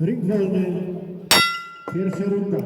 Ring wolny. Pierwsza runda.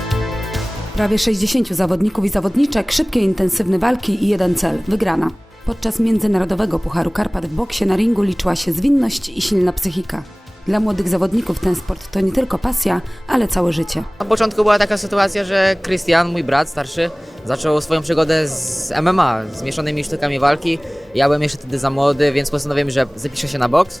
Prawie 60 zawodników i zawodniczek, szybkie, intensywne walki i jeden cel wygrana. Podczas Międzynarodowego Pucharu Karpat w boksie na ringu liczyła się zwinność i silna psychika. Dla młodych zawodników ten sport to nie tylko pasja, ale całe życie. Na początku była taka sytuacja, że Krystian, mój brat starszy, zaczął swoją przygodę z MMA, z mieszanymi sztukami walki. Ja byłem jeszcze wtedy za młody, więc postanowiłem, że zapiszę się na boks.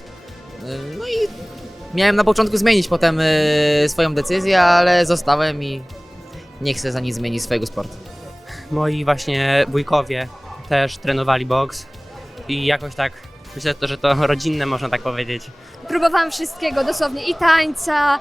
No i miałem na początku zmienić potem yy, swoją decyzję, ale zostałem i nie chcę za nic zmienić swojego sportu. Moi właśnie wujkowie też trenowali boks i jakoś tak myślę, to, że to rodzinne można tak powiedzieć. Próbowałam wszystkiego, dosłownie i tańca,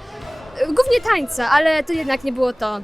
głównie tańca, ale to jednak nie było to.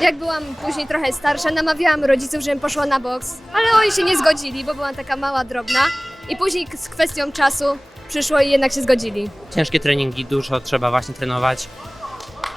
Jak byłam później trochę starsza, namawiałam rodziców, żebym poszła na boks, ale oni się nie zgodzili, bo byłam taka mała, drobna. I później z kwestią czasu przyszło i jednak się zgodzili. Ciężkie treningi, dużo trzeba właśnie trenować.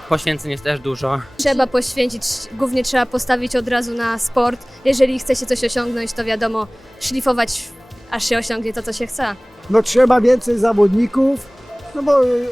Poświęceń jest też dużo. Trzeba poświęcić, głównie trzeba postawić od razu na sport. Jeżeli chce się coś osiągnąć, to wiadomo, szlifować, aż się osiągnie to, co się chce. no trzeba więcej zawodników, no bo y,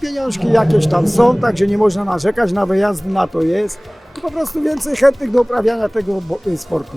pieniążki jakieś tam są, także nie można narzekać, na wyjazdy na to jest. I po prostu więcej chętnych do uprawiania tego y, sportu.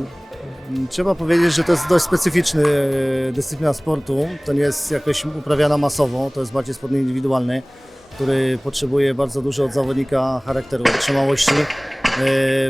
Trzeba powiedzieć, że to jest dość specyficzny e, dyscyplina sportu. To nie jest jakoś uprawiana masowo, to jest bardziej sport indywidualny, który potrzebuje bardzo dużo od zawodnika charakteru, wytrzymałości.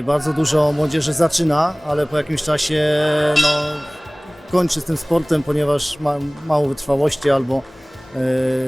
Bardzo dużo młodzieży zaczyna, ale po jakimś czasie no, kończy z tym sportem, ponieważ ma mało wytrwałości albo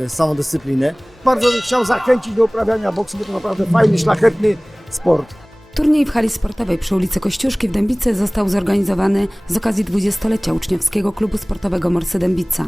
e, samodyscypliny. Bardzo bym chciał zachęcić do uprawiania boksu, bo to naprawdę fajny, szlachetny sport. Turniej w hali sportowej przy ulicy Kościuszki w Dębicy został zorganizowany z okazji 20-lecia uczniowskiego klubu sportowego Morsy Dębica.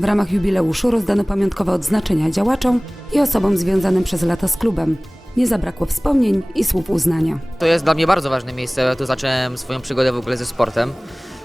W ramach jubileuszu rozdano pamiątkowe odznaczenia działaczom i osobom związanym przez lata z klubem. Nie zabrakło wspomnień i słów uznania. To jest dla mnie bardzo ważne miejsce. Tu zacząłem swoją przygodę w ogóle ze sportem,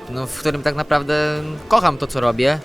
no, w którym tak naprawdę kocham to, co robię.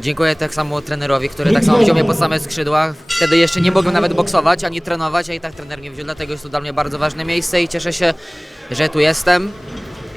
Dziękuję tak samo trenerowi, który tak samo wziął mnie pod same skrzydła. Wtedy jeszcze nie mogłem nawet boksować ani trenować, a i tak trener mnie wziął, dlatego jest to dla mnie bardzo ważne miejsce i cieszę się, że tu jestem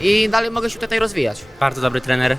i dalej mogę się tutaj rozwijać. Bardzo dobry trener.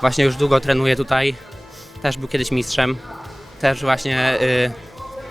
Właśnie już długo trenuje tutaj. Też był kiedyś mistrzem. Też właśnie y,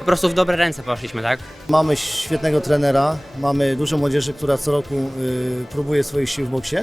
po prostu w dobre ręce poszliśmy, tak? Mamy świetnego trenera, mamy dużo młodzieży, która co roku y, próbuje swoich sił w boksie.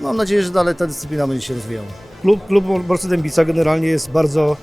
Mam nadzieję, że dalej ta dyscyplina będzie się rozwijała. Klub, klub Morsy Dębica generalnie jest bardzo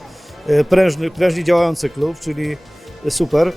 e, prężny, prężnie działający klub, czyli super, e,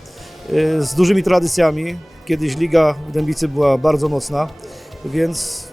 z dużymi tradycjami. Kiedyś liga w Dębicy była bardzo mocna, więc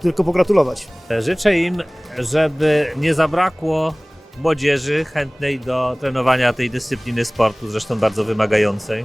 tylko pogratulować. Życzę im, żeby nie zabrakło młodzieży chętnej do trenowania tej dyscypliny sportu, zresztą bardzo wymagającej.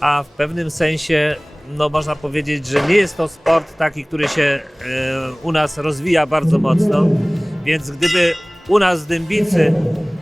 A w pewnym sensie, no można powiedzieć, że nie jest to sport taki, który się e, u nas rozwija bardzo mocno, więc gdyby u nas w Dębicy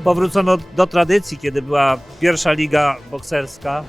powrócono do tradycji, kiedy była pierwsza liga bokserska,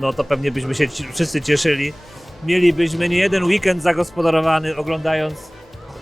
no to pewnie byśmy się wszyscy cieszyli. Mielibyśmy nie jeden weekend zagospodarowany oglądając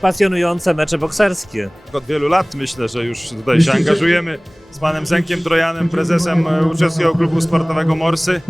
pasjonujące mecze bokserskie. Od wielu lat myślę, że już tutaj się angażujemy z panem Zenkiem Trojanem, prezesem e, Uczestniczego Klubu Sportowego Morsy,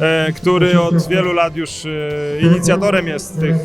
e, który od wielu lat już e, inicjatorem jest tych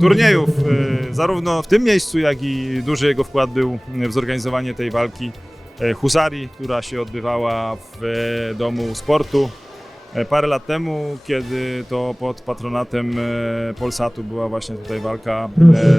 turniejów. Zarówno w tym miejscu, jak i duży jego wkład był w zorganizowanie tej walki Husarii, która się odbywała w Domu Sportu parę lat temu, kiedy to pod patronatem e, Polsatu była właśnie tutaj walka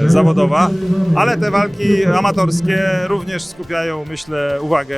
e, zawodowa. Ale te walki amatorskie również skupiają, myślę, uwagę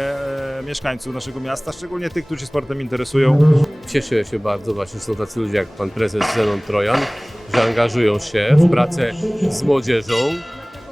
e, mieszkańców naszego miasta, szczególnie tych, którzy się sportem interesują. Cieszę się bardzo właśnie, że są tacy ludzie jak pan prezes Zenon Trojan, że angażują się w pracę z młodzieżą,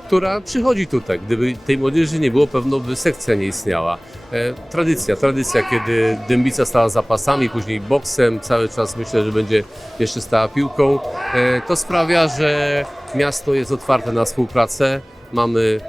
która przychodzi tutaj. Gdyby tej młodzieży nie było, pewno by sekcja nie istniała. E, tradycja, tradycja, kiedy Dębica stała zapasami, później boksem, cały czas myślę, że będzie jeszcze stała piłką. E, to sprawia, że miasto jest otwarte na współpracę. Mamy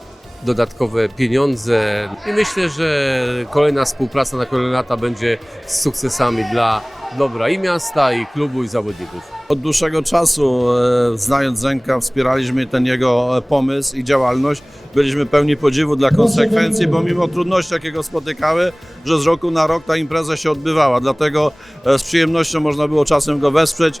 dodatkowe pieniądze i myślę, że kolejna współpraca na kolejne lata będzie z sukcesami dla dobra i miasta, i klubu, i zawodników. Od dłuższego czasu, e, znając Zenka, wspieraliśmy ten jego e, pomysł i działalność. Byliśmy pełni podziwu dla konsekwencji, bo mimo trudności, jakie go spotykały, że z roku na rok ta impreza się odbywała. Dlatego e, z przyjemnością można było czasem go wesprzeć.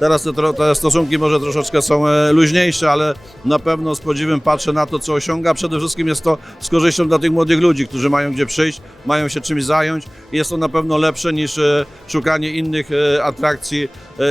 Teraz te, te stosunki może troszeczkę są luźniejsze, ale na pewno z podziwem patrzę na to, co osiąga. Przede wszystkim jest to z korzyścią dla tych młodych ludzi, którzy mają gdzie przyjść, mają się czymś zająć. Jest to na pewno lepsze niż szukanie innych atrakcji,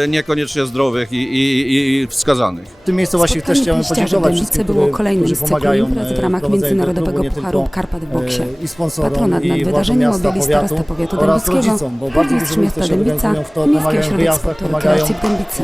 niekoniecznie zdrowych i, i, i wskazanych. W tym miejscu właśnie też chciałem podziękować wszystkim, było kolejnym z cyklu imprez w e, ramach Międzynarodowego Pucharu Karpat w boksie. e, I sponsorom, Patronat nad wydarzeniem miasta, objęli powiatu starosta powiatu dębickiego, rodzicom, bo bardzo burmistrz miasta Dębica i Miejski Ośrodek Sportu Rekreacji w Dębicy.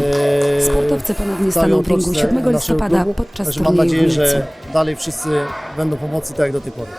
e, Sportowcy ponownie staną w ringu otoczce 7 naszego listopada podczas mam turnieju w nadzieję, że dalej wszyscy będą pomocy tak jak do tej pory.